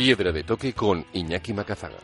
Piedra de toque con Iñaki Macazaga.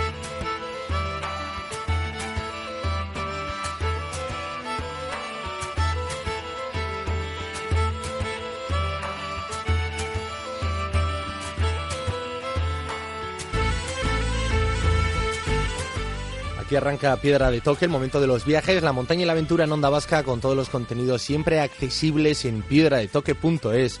Aquí arranca Piedra de Toque, el momento de los viajes, la montaña y la aventura en Onda Vasca con todos los contenidos siempre accesibles en piedradetoque.es.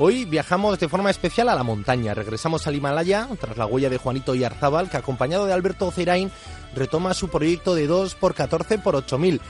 Hoy viajamos de forma especial a la montaña. Regresamos al Himalaya tras la huella de Juanito Yarzábal, que acompañado de Alberto Cerain retoma su proyecto de 2 por 14 por 8000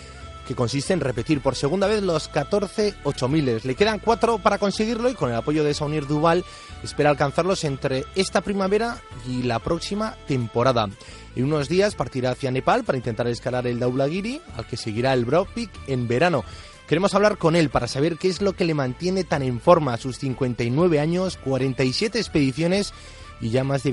que consiste en repetir por segunda vez los 14 8000. Le quedan cuatro para conseguirlo y con el apoyo de Saunir Duval espera alcanzarlos entre esta primavera y la próxima temporada. En unos días partirá hacia Nepal para intentar escalar el Daulagiri, al que seguirá el Broad Peak en verano. Queremos hablar con él para saber qué es lo que le mantiene tan en forma a sus 59 años, 47 expediciones y ya más de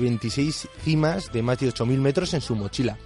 26 cimas de más de 8.000 metros en su mochila.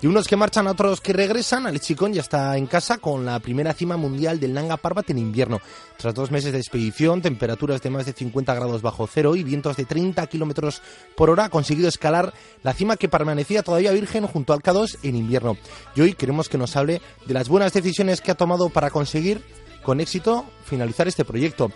De unos que marchan a otros que regresan, Alex Chicón ya está en casa con la primera cima mundial del Nanga Parbat en invierno. Tras dos meses de expedición, temperaturas de más de 50 grados bajo cero y vientos de 30 kilómetros por hora, ha conseguido escalar la cima que permanecía todavía virgen junto al K2 en invierno. Y hoy queremos que nos hable de las buenas decisiones que ha tomado para conseguir con éxito finalizar este proyecto.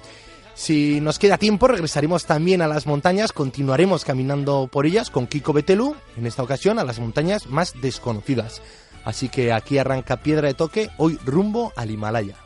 Si nos queda tiempo, regresaremos también a las montañas, continuaremos caminando por ellas con Kiko Betelu, en esta ocasión a las montañas más desconocidas. Así que aquí arranca Piedra de Toque, hoy rumbo al Himalaya.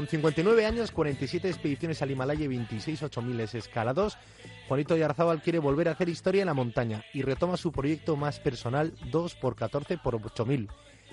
Con 59 años, 47 expediciones al Himalaya y 26 8000 escalados, Juanito Yarzábal quiere volver a hacer historia en la montaña y retoma su proyecto más personal 2 por 14 por 8000.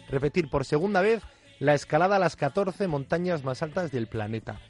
Repetir por segunda vez la escalada a las 14 montañas más altas del planeta.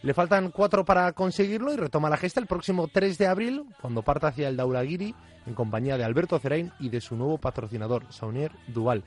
Le faltan cuatro para conseguirlo y retoma la gesta el próximo 3 de abril, cuando parta hacia el Daulagiri en compañía de Alberto Cerain y de su nuevo patrocinador, Saunier Duval.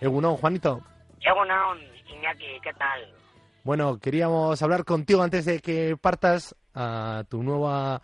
Egunon, Juanito. Egunon, Iñaki, ¿qué tal? Bueno, queríamos hablar contigo antes de que partas a tu nueva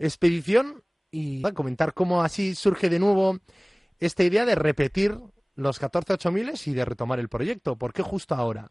expedición y comentar cómo así surge de nuevo esta idea de repetir los 14 8000 y de retomar el proyecto. ¿Por qué justo ahora?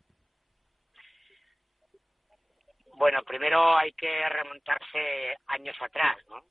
Bueno, primero hay que remontarse años atrás, ¿no?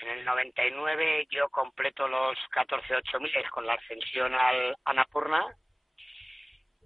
En el 99 yo completo los 14 8000 con la ascensión al Anapurna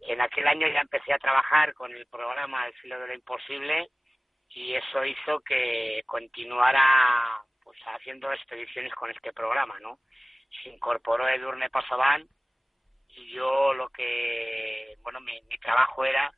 en aquel año ya empecé a trabajar con el programa El filo de lo imposible y eso hizo que continuara pues haciendo expediciones con este programa, ¿no? Se incorporó Edurne Pasaban y yo lo que, bueno, mi, trabajo era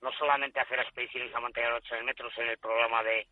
no solamente hacer expediciones a montaña de 8 metros en el programa de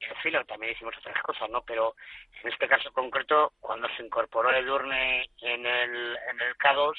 el filo, también hicimos otras cosas, ¿no? Pero en este caso concreto, cuando se incorporó Edurne en el, en el K2,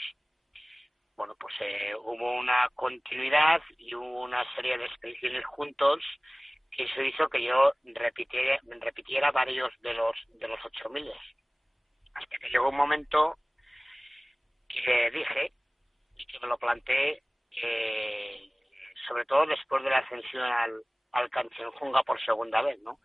bueno, pues eh, hubo una continuidad y hubo una serie de expediciones juntos que eso hizo que yo repitiera, repitiera varios de los de los 8000 hasta que llegó un momento que dije y que me lo planteé eh, sobre todo después de la ascensión al, al Canchenjunga por segunda vez, ¿no?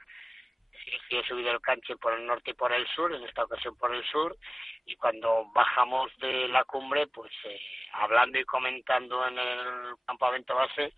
He subido el canche por el norte y por el sur, en esta ocasión por el sur, y cuando bajamos de la cumbre, pues eh, hablando y comentando en el campamento base,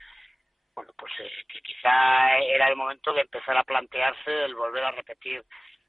bueno, pues eh, que quizá era el momento de empezar a plantearse el volver a repetir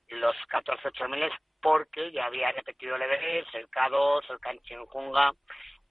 los 14 8000 porque ya había repetido el Everest, el K2, el Kanchenjunga,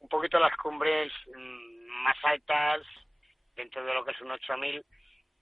un poquito las cumbres mm, más altas dentro de lo que es un 8000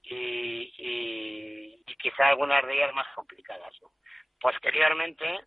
y, y, y quizá algunas de ellas más complicadas. Posteriormente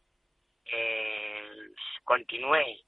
eh, continué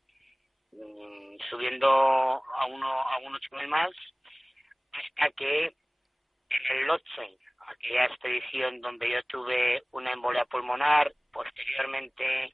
mm, subiendo a uno a un 8000 más hasta que en el Lotsen, aquella expedición donde yo tuve una embolia pulmonar, posteriormente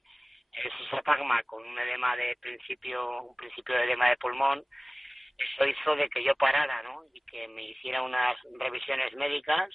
el sisatagma con un edema de principio, un principio de edema de pulmón, eso hizo de que yo parara, ¿no? Y que me hiciera unas revisiones médicas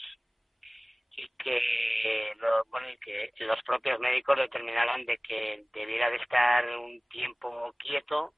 y que, bueno, y que los propios médicos determinaran de que debiera de estar un tiempo quieto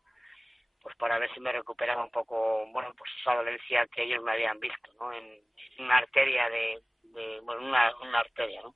pues para ver si me recuperaba un poco, bueno, pues esa dolencia que ellos me habían visto, ¿no? En, una arteria de, de bueno, una, una arteria, ¿no?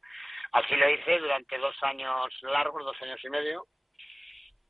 Así lo hice durante dos años largos, dos años y medio,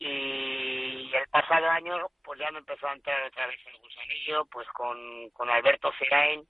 y el pasado año, pues ya me empezó a entrar otra vez el gusanillo, pues con, con Alberto Firain,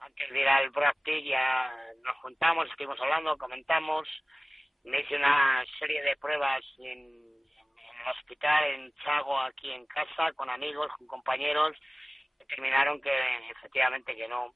antes de ir al Brad ya nos juntamos, estuvimos hablando, comentamos, me hice una serie de pruebas en hospital, en Chago, aquí en casa, con amigos, con compañeros, determinaron que efectivamente que no,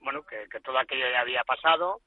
bueno, que, todo aquello ya había pasado.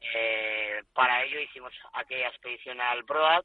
Eh, para ello hicimos aquella expedición al Broad.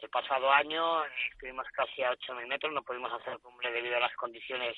El pasado año estuvimos casi a 8.000 metros, no pudimos hacer cumbre debido a las condiciones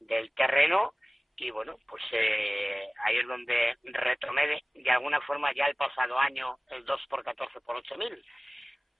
del terreno y bueno, pues eh, ahí es donde retomé de, alguna forma ya el pasado año el 2 por 14 por 8000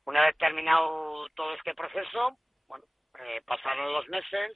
una vez terminado todo este proceso, bueno, eh, pasaron los meses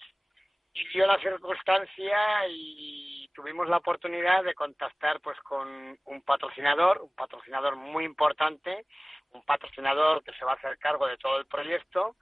y dio la circunstancia y tuvimos la oportunidad de contactar pues con un patrocinador, un patrocinador muy importante, un patrocinador que se va a hacer cargo de todo el proyecto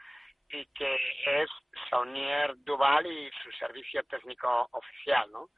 y que es Saunier Duval y su servicio técnico oficial, ¿no?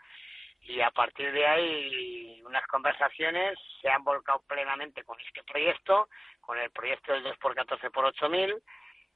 y a partir de ahí unas conversaciones se han volcado plenamente con este proyecto, con el proyecto del 2x14 por 8000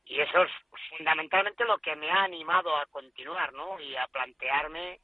y eso es fundamentalmente lo que me ha animado a continuar, ¿no? Y a plantearme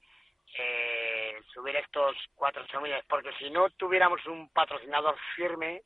eh, subir estos 4 8000 porque si no tuviéramos un patrocinador firme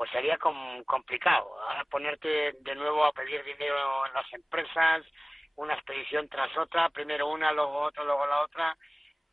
pues sería complicado Ahora ponerte de nuevo a pedir dinero en las empresas una expedición tras otra primero una luego otra luego la otra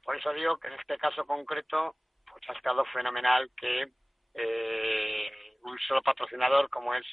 por eso digo que en este caso concreto pues ha estado fenomenal que eh, un solo patrocinador como es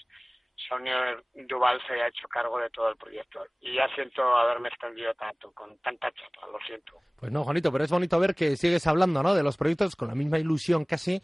Sonia Duval se haya hecho cargo de todo el proyecto. Y ya siento haberme extendido tanto, con tanta chapa, lo siento. Pues no, Juanito, pero es bonito ver que sigues hablando ¿no? de los proyectos con la misma ilusión casi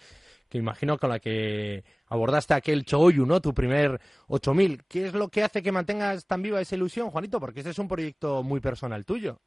que imagino con la que abordaste aquel Choyu, ¿no? Tu primer 8000. ¿Qué es lo que hace que mantengas tan viva esa ilusión, Juanito? Porque ese es un proyecto muy personal tuyo.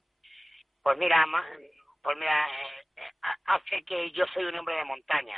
Pues mira, pues mira, eh, hace que yo soy un hombre de montaña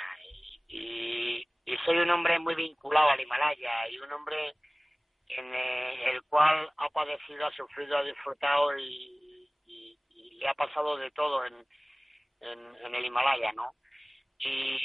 y, soy un hombre muy vinculado al Himalaya y un hombre en eh, el cual ha padecido, ha sufrido, ha disfrutado y, y, y le ha pasado de todo en, en, el Himalaya, ¿no? Y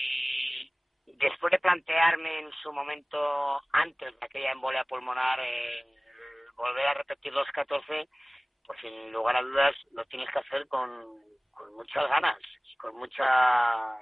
después de plantearme en su momento, antes de aquella embolia pulmonar, eh, volver a repetir los 14, pues sin lugar a dudas lo tienes que hacer con muchas ganas con mucha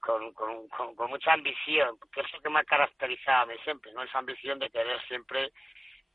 con, con, con, mucha ambición, que es lo que me ha caracterizado a mí siempre, ¿no? Esa ambición de querer siempre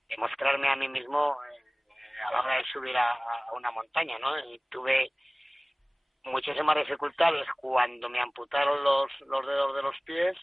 demostrarme a mí mismo eh, a la hora de subir a, a, una montaña, ¿no? Y tuve muchísimas dificultades cuando me amputaron los, los dedos de los pies,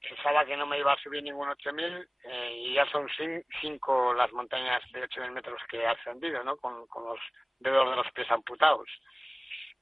pensaba que no me iba a subir ningún 8000 eh, y ya son cinco las montañas de 8000 metros que he ascendido, ¿no? Con, con los dedos de los pies amputados.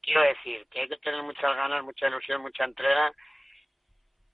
Quiero decir que hay que tener muchas ganas, mucha ilusión, mucha entrega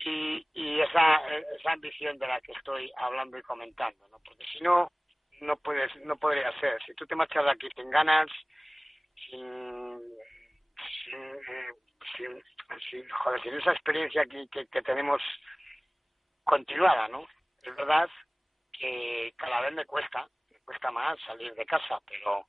y, y esa, esa ambición de la que estoy hablando y comentando, ¿no? Porque si no, no puedes, no podría ser. Si tú te marchas de aquí sin ganas, sin, sin, sin, joder, sin esa experiencia que, que, que tenemos continuada, ¿no? Es verdad que cada vez me cuesta, me cuesta más salir de casa, pero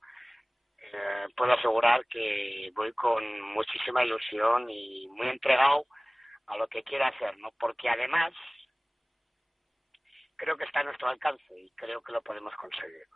eh, puedo asegurar que voy con muchísima ilusión y muy entregado a lo que quiero hacer, ¿no? Porque además creo que está a nuestro alcance y creo que lo podemos conseguir.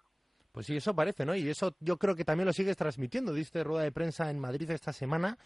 Pues sí, eso parece, ¿no? Y eso yo creo que también lo sigues transmitiendo. Diste rueda de prensa en Madrid esta semana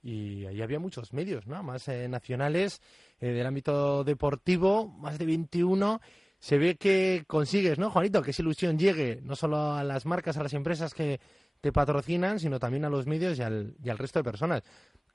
y ahí había muchos medios, ¿no? Más eh, nacionales eh, del ámbito deportivo, más de 21. Se ve que consigues, ¿no, Juanito? Que esa ilusión llegue no solo a las marcas, a las empresas que te patrocinan, sino también a los medios y al, y al resto de personas.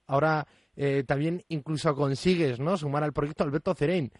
Ahora eh, también incluso consigues, ¿no? Sumar al proyecto Alberto Cerein.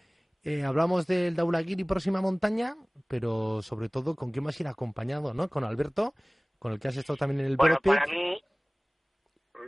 Eh, hablamos del Daulagiri próxima montaña, pero sobre todo con quién vas a ir acompañado, ¿no? Con Alberto, con el que has estado también en el Bueno, para mí,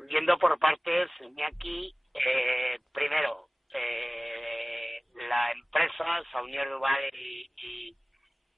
yendo por partes, Iñaki, eh, primero, eh, la empresa, Saunier Duval y, y,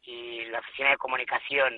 y, la oficina de comunicación,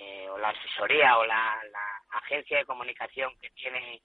eh, o la asesoría, o la, la, agencia de comunicación que tiene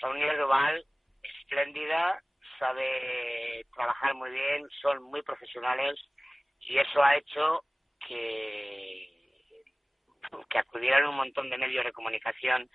Saunier Duval, espléndida, sabe trabajar muy bien, son muy profesionales y eso ha hecho que, que acudieran un montón de medios de comunicación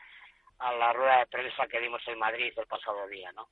a la rueda de prensa que dimos en Madrid el pasado día, ¿no?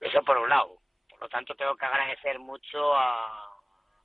Eso por un lado. Por lo tanto, tengo que agradecer mucho a,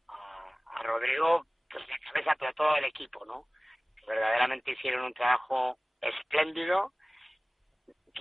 a, a Rodrigo, pues cabeza, pero a todo el equipo, ¿no? Que verdaderamente hicieron un trabajo espléndido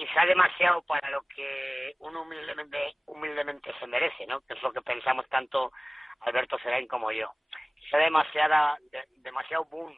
quizá demasiado para lo que uno humildemente, humildemente se merece, ¿no? Que es lo que pensamos tanto Alberto Serain como yo. Quizá demasiada, de, demasiado boom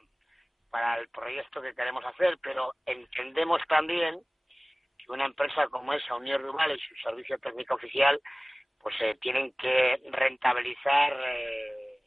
para el proyecto que queremos hacer, pero entendemos también que una empresa como esa, Unión Rural y su servicio técnico oficial, pues eh, tienen que rentabilizar eh,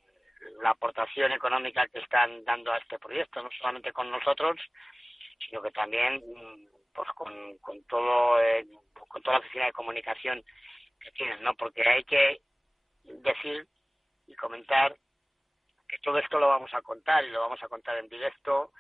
la aportación económica que están dando a este proyecto, no solamente con nosotros, sino que también pues con, con todo eh, con toda la oficina de comunicación que tienen, ¿no? Porque hay que decir y comentar que todo esto lo vamos a contar lo vamos a contar en directo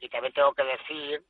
y también tengo que decir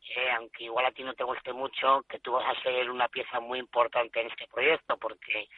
que aunque igual a ti no te guste mucho que tú vas a ser una pieza muy importante en este proyecto porque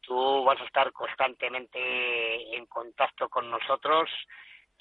tú vas a estar constantemente en contacto con nosotros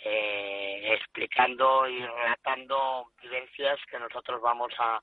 eh, explicando y relatando vivencias que nosotros vamos a,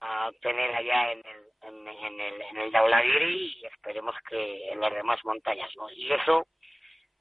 a tener allá en el, en, en el, en el Daulagiri y esperemos que en las demás montañas, ¿no? Y eso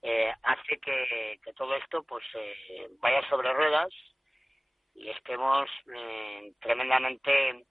eh, hace que, que todo esto pues eh, vaya sobre ruedas y estemos eh, tremendamente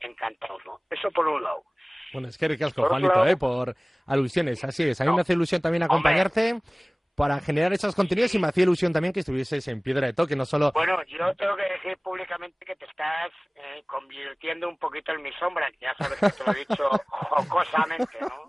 encantados, ¿no? Eso por un lado. Bueno, es que ricasco, Juanito, lado, ¿eh? por alusiones, así es. A mí no, me hace ilusión también acompañarte. Hombre, para generar esos contenidos y me hacía ilusión también que estuvieses en Piedra de Toque, no solo... Bueno, yo tengo que decir públicamente que te estás eh, convirtiendo un poquito en mi sombra, que ya sabes que te lo he dicho jocosamente, ¿no?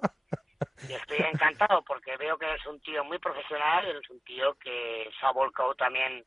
Y estoy encantado porque veo que eres un tío muy profesional, eres un tío que se ha volcado también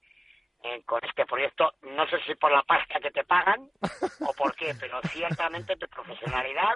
eh, con este proyecto, no sé si por la pasta que te pagan o por qué, pero ciertamente tu profesionalidad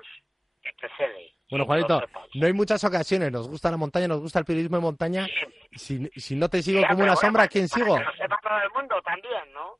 te precede. Bueno, Juanito, no hay muchas ocasiones, nos gusta la montaña, nos gusta el periodismo de montaña. Si, si no te sigo como una bueno, sombra, ¿quién para sigo? Que lo sepa todo el mundo también, ¿no?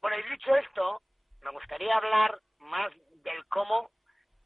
Bueno, y dicho esto, me gustaría hablar más del cómo,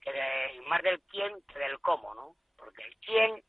que de, más del quién que del cómo, ¿no? Porque el quién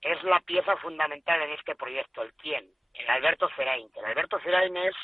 es la pieza fundamental en este proyecto, el quién, el Alberto Ferain. El Alberto Ferain es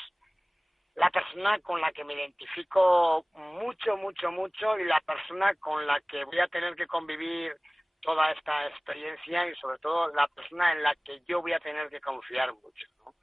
la persona con la que me identifico mucho, mucho, mucho y la persona con la que voy a tener que convivir toda esta experiencia y sobre todo la persona en la que yo voy a tener que confiar mucho. ¿no?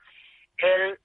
Él,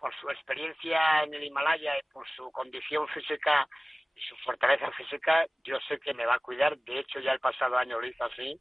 por su experiencia en el Himalaya y por su condición física y su fortaleza física, yo sé que me va a cuidar. De hecho, ya el pasado año lo hizo así.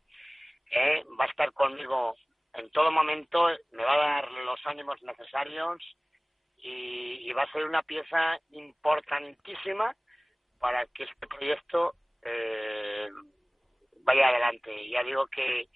¿eh? Va a estar conmigo en todo momento, me va a dar los ánimos necesarios y, y, va a ser una pieza importantísima para que este proyecto eh, vaya adelante. Ya digo que,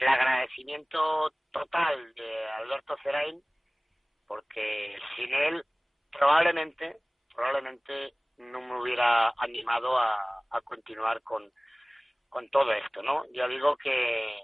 el agradecimiento total de Alberto Cerain, porque sin él probablemente, probablemente no me hubiera animado a, a continuar con, con todo esto, ¿no? Ya digo que,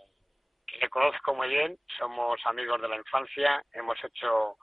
que le conozco muy bien, somos amigos de la infancia, hemos hecho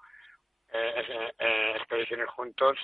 expediciones juntos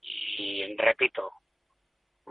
y repito,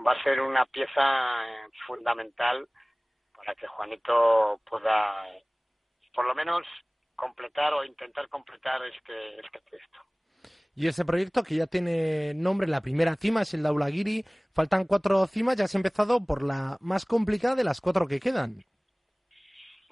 va a ser una pieza fundamental para que Juanito pueda por lo menos completar o intentar completar este, este texto. Y ese proyecto que ya tiene nombre, la primera cima es el Daulagiri, faltan cuatro cimas, ya has empezado por la más complicada de las cuatro que quedan.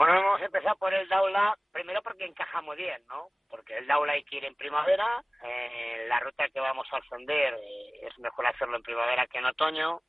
Bueno, hemos empezado por el Daula, primero porque encaja muy bien, ¿no? Porque el Daula hay que ir en primavera, eh, la ruta que vamos a ascender eh, es mejor hacerlo en primavera que en otoño.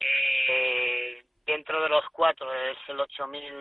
Eh, dentro de los cuatro es el 8000,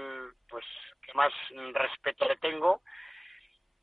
pues, que más respeto le tengo.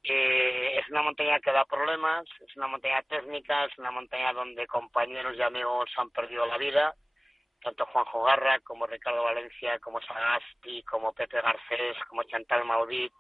Eh, es una montaña que da problemas, es una montaña técnica, es una montaña donde compañeros y amigos han perdido la vida tanto Juanjo Garra como Ricardo Valencia, como Sagasti, como Pepe Garcés, como Chantal Maudit,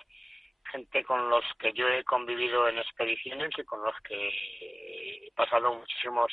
gente con los que yo he convivido en expediciones y con los que he pasado muchísimos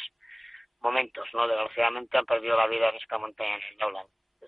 momentos, ¿no? Desgraciadamente han perdido la vida en esta montaña en el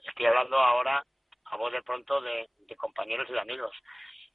Estoy hablando ahora a voz de pronto de, compañeros y de amigos.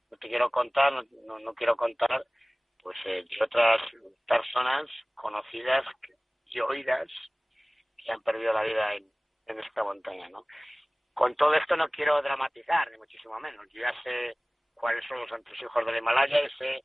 No te quiero contar, no, no, quiero contar pues eh, de otras personas conocidas y oídas que han perdido la vida en, en esta montaña, ¿no? Con todo esto no quiero dramatizar, ni muchísimo menos. Yo ya sé cuáles son los entresijos del Himalaya y sé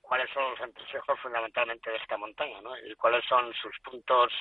cuáles son los entresijos fundamentalmente de esta montaña, ¿no? Y cuáles son sus puntos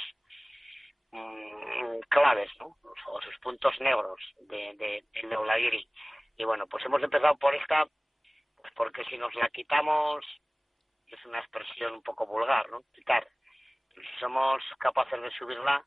mmm, claves, ¿no? O sus puntos negros de, de, de Y bueno, pues hemos empezado por esta, pues porque si nos la quitamos, es una expresión un poco vulgar, ¿no? Quitar. si somos capaces de subirla,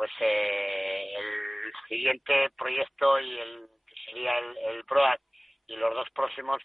pues eh, el siguiente proyecto y el que sería el, el PROAC y los dos próximos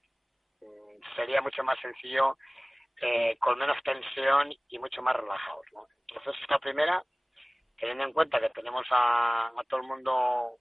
mm, sería mucho más sencillo eh, con menos tensión y mucho más relajados entonces esta primera teniendo en cuenta que tenemos a, todo el mundo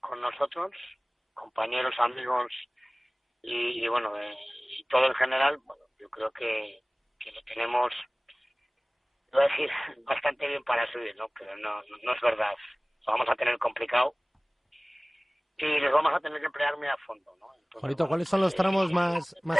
con nosotros compañeros amigos y, bueno eh, y todo en general bueno yo creo que, que lo tenemos voy a decir, bastante bien para subir, ¿no? Pero no, no es verdad. Lo vamos a tener complicado y les vamos a tener que emplear muy a fondo, ¿no? Juanito, ¿cuáles son los tramos más, más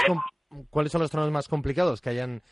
cuáles son los tramos más complicados que hayan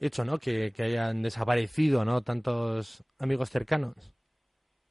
hecho, ¿no? Que, que hayan desaparecido, ¿no? Tantos amigos cercanos.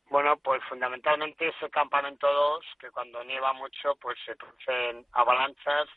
Bueno, pues fundamentalmente ese campamento 2, que cuando nieva mucho, pues se producen avalanchas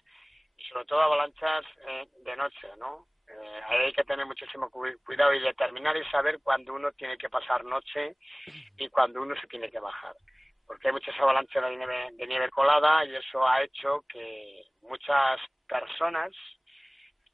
y sobre todo avalanchas eh, de noche, ¿no? Eh, hay que tener muchísimo cuidado y determinar y saber cuándo uno tiene que pasar noche y cuándo uno se tiene que bajar. Porque hay muchas avalanchas de nieve, de nieve colada y eso ha hecho que muchas personas,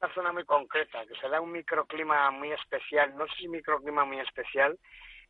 una zona muy concreta, que se da un microclima muy especial, no sé si microclima muy especial,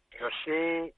pero sí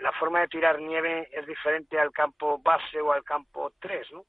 la forma de tirar nieve es diferente al campo base o al campo 3, ¿no?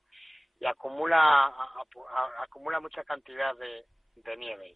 Y acumula, acumula mucha cantidad de, de nieve.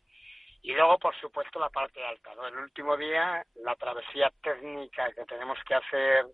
Y luego, por supuesto, la parte alta. ¿no? El último día, la travesía técnica que tenemos que hacer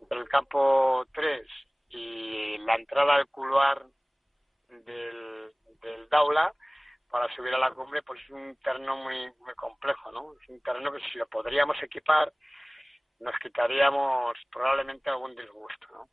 entre el campo 3 y la entrada al couloir del, del Daula para subir a la cumbre, pues es un terreno muy, muy complejo, ¿no? Es un terreno que si lo podríamos equipar, nos quitaríamos probablemente algún disgusto, ¿no?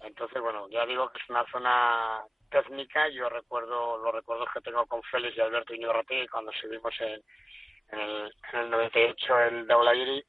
Entonces, bueno, ya digo que es una zona técnica. Yo recuerdo los recuerdos que tengo con Félix y Alberto Iñorrate cuando subimos en, en, el, en el 98 el Daulagiri,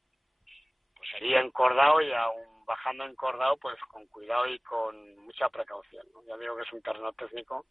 pues sería encordado y aún bajando encordado, pues con cuidado y con mucha precaución. ¿no? Ya digo que es un terreno técnico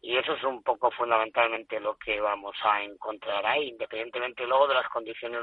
y eso es un poco fundamentalmente lo que vamos a encontrar ahí, independientemente luego de las condiciones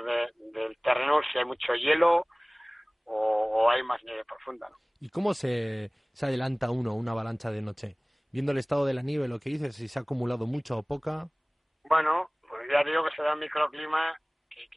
del terreno, si hay mucho hielo o, hay más nieve profunda. ¿no? ¿Y cómo se, se adelanta uno una avalancha de noche? Viendo el estado de la nieve, lo que dices, si se ha acumulado mucha o poca. Bueno, pues ya digo que se da un microclima que,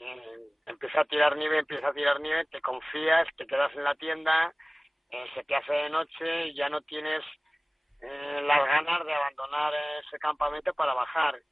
empieza a tirar nieve, empieza a tirar nieve, te confías, te quedas en la tienda, eh, se te hace de noche y ya no tienes eh, las ganas de abandonar ese campamento para bajar.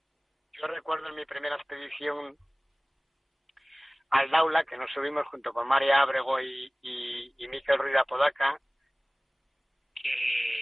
Yo recuerdo en mi primera expedición al Daula, que nos subimos junto con María Abrego y, y, y Miquel Ruiz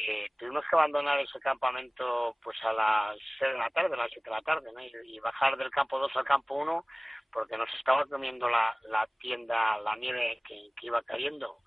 que tuvimos que abandonar ese campamento pues a las 6 de la tarde, a las 7 de la tarde, ¿no? y, bajar del campo 2 al campo 1 porque nos estaba comiendo la, la tienda, la nieve que, iba cayendo.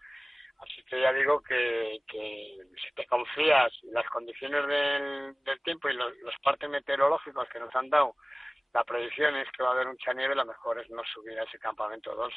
Así que ya digo que, que si te confías las condiciones del, del tiempo y los, los partes meteorológicos que nos han dado la predicción es que va a haber mucha nieve, lo mejor es no subir a ese campamento 2,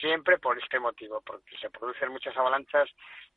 siempre por este motivo, porque se producen muchas avalanchas,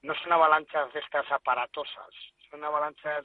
no son avalanchas de estas aparatosas, son avalanchas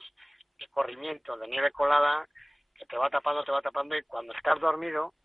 de corrimiento, de nieve colada, que te va tapando, te va tapando, y cuando estás dormido,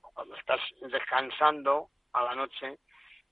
cuando estás descansando a la noche,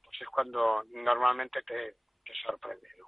pues es cuando normalmente te, te sorprende. ¿no?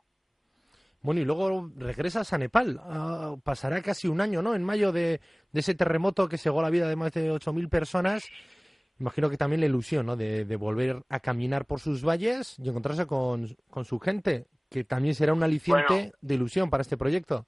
Bueno, y luego regresas a Nepal. Ah, pasará casi un año, ¿no? En mayo de, ese terremoto que cegó la vida de más de 8.000 personas. Imagino que también la ilusión, ¿no? De, volver a caminar por sus valles y encontrarse con, su gente, que también será un aliciente de ilusión para este proyecto.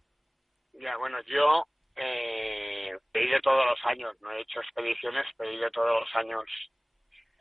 Ya, bueno, yo eh, he ido todos los años, no he hecho expediciones, pero he ido todos los años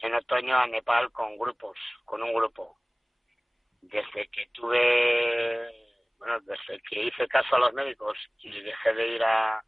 en otoño a Nepal con grupos, con un grupo. Desde que tuve, bueno, desde que hice caso a los médicos y dejé de ir a,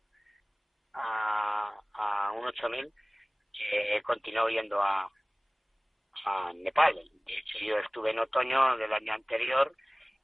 a, a un 8000, eh, he continuado yendo a, a Nepal. De hecho, yo estuve en otoño del año anterior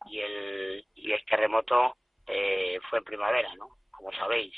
y el, y el terremoto eh, fue en primavera, ¿no? Como sabéis.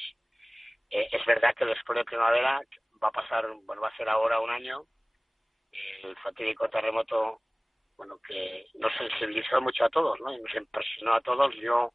Eh, es verdad que después de primavera va a pasar, bueno, va a ser ahora un año, el fatídico terremoto, bueno, que nos sensibilizó mucho a todos, ¿no? Y nos impresionó a todos. Yo,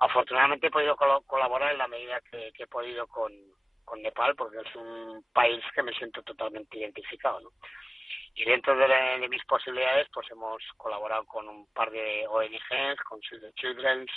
afortunadamente, he podido colaborar en la medida que, he podido con, Nepal, porque es un país que me siento totalmente identificado, ¿no? Y dentro de, mis posibilidades, pues hemos colaborado con un par de ONGs, con Save Children's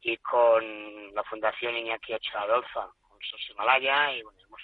y con la Fundación Iñaki Echadolza, con SOS Himalaya, y bueno, hemos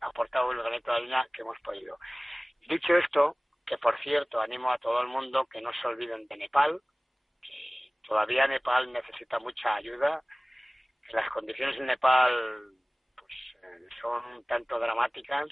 aportado el granito de arena que hemos podido. Dicho esto, que por cierto animo a todo el mundo que no se olviden de Nepal, todavía Nepal necesita mucha ayuda, las condiciones en Nepal pues, eh, son tanto dramáticas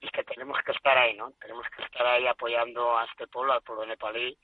y que tenemos que estar ahí, ¿no? Tenemos que estar ahí apoyando a este pueblo, al pueblo nepalí,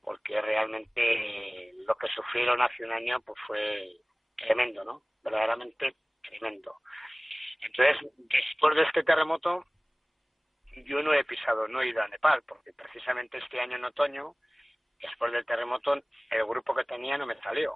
porque realmente lo que sufrieron hace un año pues fue tremendo, ¿no? Verdaderamente tremendo. Entonces, después de este terremoto, yo no he pisado, no he ido a Nepal, porque precisamente este año en otoño, después del terremoto, el grupo que tenía no me salió,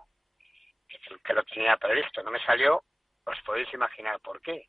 que lo tenía previsto, no me salió, os podéis imaginar por qué.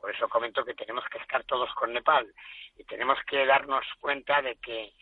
Por eso comento que tenemos que estar todos con Nepal y tenemos que darnos cuenta de que,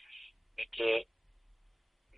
de que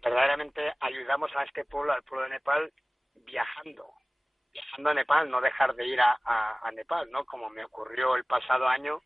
verdaderamente ayudamos a este pueblo, al pueblo de Nepal, viajando, viajando a Nepal, no dejar de ir a, a, Nepal, ¿no? Como me ocurrió el pasado año,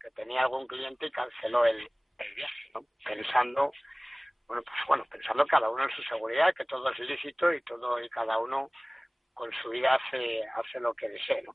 que tenía algún cliente y canceló el, el viaje, ¿no? Pensando, bueno, pues bueno, pensando cada uno en su seguridad, que todo es ilícito y todo y cada uno con su vida hace, hace lo que desee, ¿no?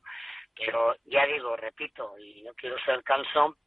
Pero ya digo, repito, y no quiero ser cansón,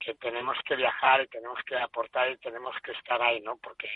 que tenemos que viajar y tenemos que aportar y tenemos que estar ahí, ¿no? Porque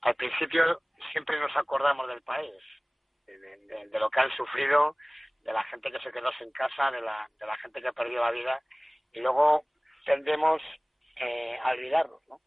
al principio siempre nos acordamos del país, de, lo que han sufrido, de la gente que se quedó sin casa, de la, de la gente que ha perdido la vida, y luego tendemos eh, a olvidarnos, ¿no?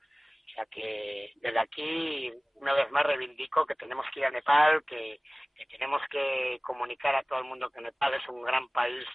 Sea que desde aquí, una vez más, reivindico que tenemos que ir a Nepal, que, tenemos que comunicar a todo el mundo que Nepal es un gran país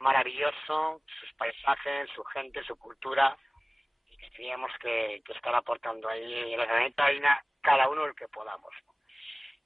maravilloso, sus paisajes, su gente, su cultura, y que teníamos que, estar aportando ahí en la granita cada uno el que podamos.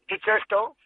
Dicho esto,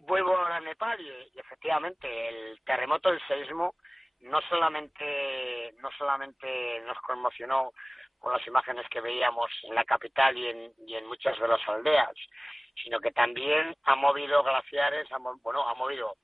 vuelvo a Nepal y, efectivamente el terremoto, el seísmo, no solamente, no solamente nos conmocionó con las imágenes que veíamos en la capital y en, y en muchas de las aldeas, sino que también ha movido glaciares, bueno, ha movido,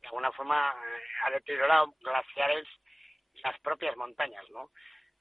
de alguna forma, eh, ha deteriorado glaciares las propias montañas, ¿no?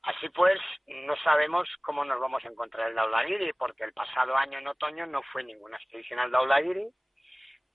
Así pues, no sabemos cómo nos vamos a encontrar el Daulagiri, porque el pasado año en otoño no fue ninguna expedición al Daulagiri,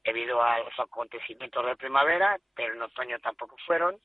debido a los acontecimientos de primavera, pero en otoño tampoco fueron,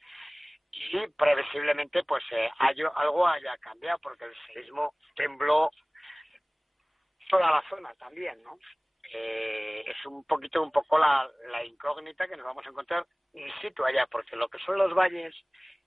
y previsiblemente pues eh, algo haya cambiado, porque el seísmo tembló toda la zona también, ¿no? Eh, es un poquito, un poco la, la incógnita que nos vamos a encontrar in situ allá, porque lo que son los valles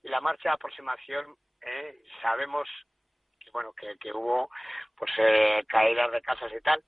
y la marcha de aproximación ¿eh? sabemos que bueno que, que hubo pues eh, caídas de casas y tal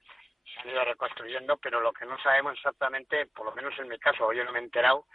se han ido reconstruyendo pero lo que no sabemos exactamente por lo menos en mi caso yo no me he enterado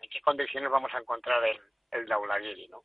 en qué condiciones vamos a encontrar el, el Daulagiri no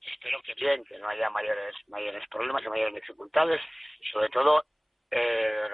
espero que bien que no haya mayores mayores problemas y mayores dificultades sobre todo eh,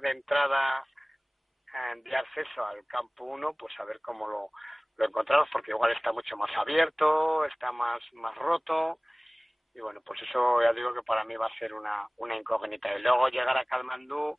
de entrada de acceso al campo 1 pues a ver cómo lo, lo encontramos porque igual está mucho más abierto está más más roto y bueno, pues eso ya digo que para mí va a ser una, una incógnita. Y luego llegar a Kalmandú,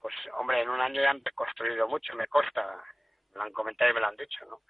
pues hombre, en un año ya han reconstruido mucho, me consta, me lo han comentado y me lo han dicho, ¿no?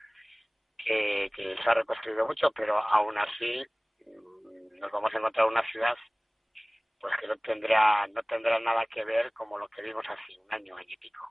Que, que se ha reconstruido mucho, pero aún así mm, nos vamos a encontrar una ciudad pues que no tendrá, no tendrá nada que ver como lo que vimos hace un año, año y pico.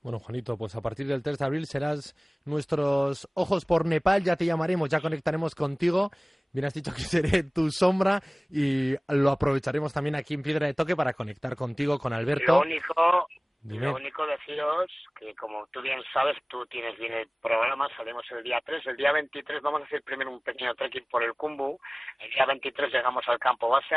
Bueno, Juanito, pues a partir del 3 de abril serás nuestros ojos por Nepal, ya te llamaremos, ya conectaremos contigo. Bien has dicho que seré tu sombra y lo aprovecharemos también aquí en Piedra de Toque para conectar contigo, con Alberto. Lo único, lo único deciros que, como tú bien sabes, tú tienes bien el programa, salimos el día 3. El día 23 vamos a hacer primero un pequeño trekking por el Kumbu. El día 23 llegamos al campo base.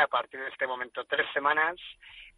A partir de este momento, tres semanas,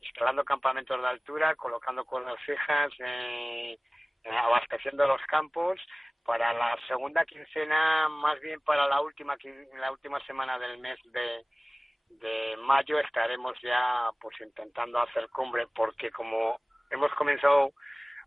instalando campamentos de altura, colocando cuerdas fijas, eh, abasteciendo los campos. Para la segunda quincena, más bien para la última, la última semana del mes de, de mayo estaremos ya pues intentando hacer cumbre porque como hemos comenzado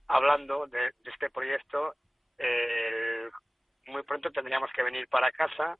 hablando de, este proyecto. muy pronto tendríamos que venir para casa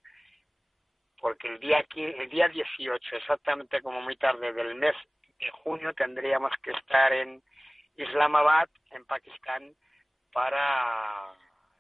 porque el día, el día 18, exactamente como muy tarde del mes de junio, tendríamos que estar en Islamabad, en Pakistán, para...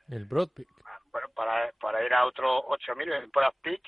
El Broad Peak. Bueno, para, para ir a otro 8000, el Broad Peak,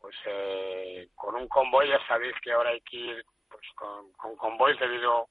pues eh, con un convoy, ya sabéis que ahora hay que ir pues, con, con convoys debido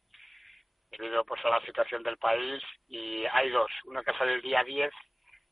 debido pues a la situación del país y hay dos, una que sale el día 10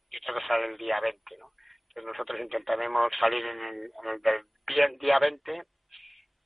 y otra que sale el día 20, ¿no? Entonces nosotros intentaremos salir en el, del día 20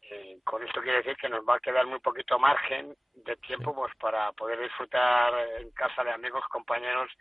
eh, con esto quiere decir que nos va a quedar muy poquito margen de tiempo pues para poder disfrutar en casa de amigos, compañeros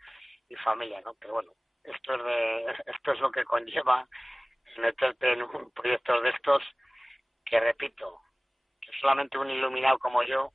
y familia, ¿no? Pero bueno, esto es de, esto es lo que conlleva meterte en un proyecto de estos que repito, que solamente un iluminado como yo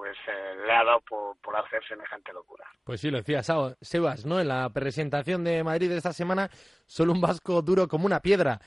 pues eh, le ha dado por, hacer semejante locura. Pues sí, lo decía Sebas, ¿no? En la presentación de Madrid de esta semana, solo un vasco duro como una piedra.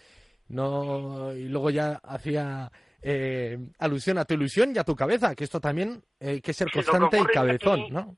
No, y luego ya hacía eh, alusión a tu ilusión y a tu cabeza, que esto también hay que ser constante y cabezón, ¿no?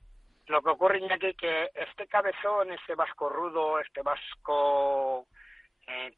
Lo que ocurre, aquí que este cabezón, este vasco rudo, este vasco eh,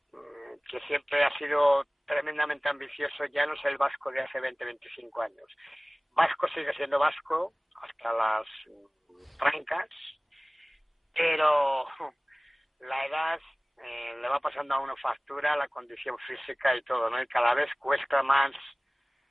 que siempre ha sido tremendamente ambicioso, ya no es el vasco de hace 20, 25 años vasco sigue siendo vasco hasta las trancas, pero la edad eh, le va pasando a uno factura, la condición física y todo, ¿no? Y cada vez cuesta más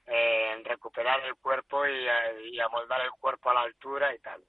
eh, recuperar el cuerpo y, eh, y amoldar el cuerpo a la altura y tal.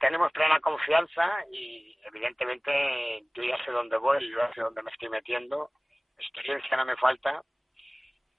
Tenemos plena confianza y evidentemente yo ya sé dónde voy, yo ya sé dónde me estoy metiendo, experiencia no me falta,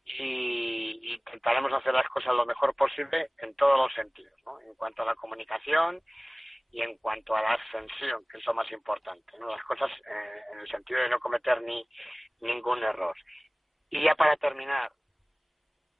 y intentaremos hacer las cosas lo mejor posible en todos los sentidos, ¿no? En cuanto a la comunicación y en cuanto a la ascensión, que es lo más importante, ¿no? Las cosas eh, en el sentido de no cometer ni ningún error. Y ya para terminar,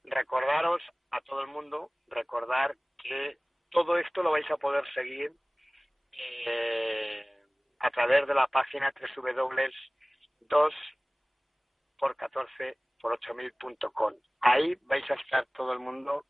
recordaros a todo el mundo, recordar que todo esto lo vais a poder seguir eh, a través de la página www2 por 14 por 8000.com. Ahí vais a estar todo el mundo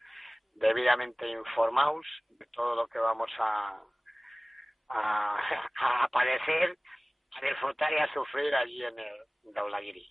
debidamente informados de todo lo que vamos a, a, padecer, a disfrutar y a sufrir allí en el Daulagiri.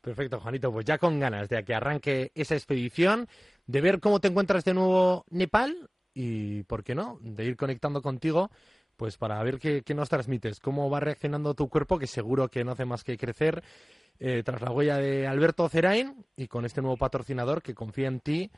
Perfecto, Juanito. Pues ya con ganas de que arranque esa expedición, de ver cómo te encuentras de nuevo Nepal y, ¿por qué no?, de ir conectando contigo pues para ver qué, qué, nos transmites, cómo va reaccionando tu cuerpo, que seguro que no hace más que crecer eh, tras la huella de Alberto Cerain y con este nuevo patrocinador que confía en ti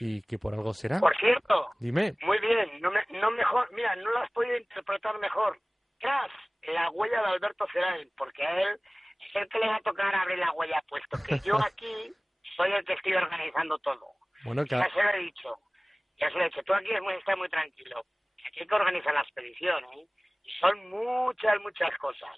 y que por algo será. Por cierto, dime. Muy bien, no, no mejor, mira, no lo has podido interpretar mejor. Tras la huella de Alberto Cerain, porque a él es el que le va a tocar abrir la huella, puesto que yo aquí soy el que estoy organizando todo. Bueno, Ya se lo he dicho, ya se lo he dicho. Tú aquí estás muy tranquilo. Aquí hay que organizar la expedición, ¿eh? Y son muchas, muchas cosas.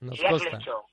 Nos y ya he dicho,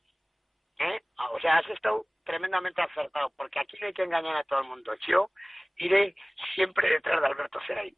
¿eh? O sea, has estado tremendamente acertado, porque aquí no hay que engañar a todo el mundo. Yo iré siempre detrás de Alberto Seray.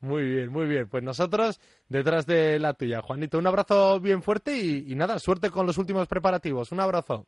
Muy bien, muy bien. Pues nosotros detrás de la tuya. Juanito, un abrazo bien fuerte y, nada, suerte con los últimos preparativos. Un abrazo.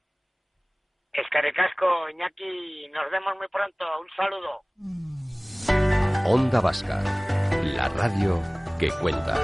Escarecasco, Iñaki, nos vemos muy pronto. Un saludo. Onda Vasca, la radio que cuenta.